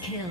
Kill.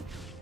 Shut down.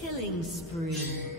Killing spree.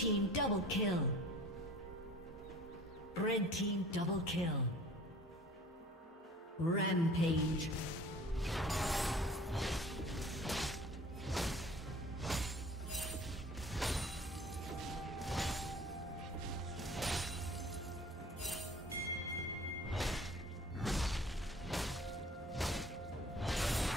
Team double kill. Red team double kill. Rampage.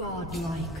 Godlike.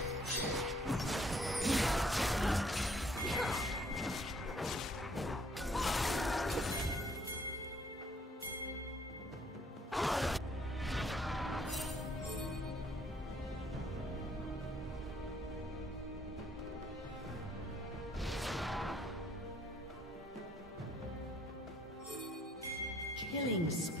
Killing spree.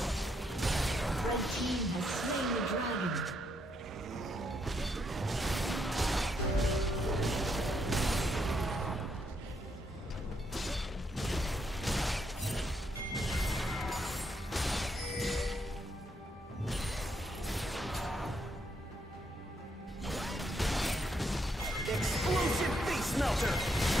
Hunter!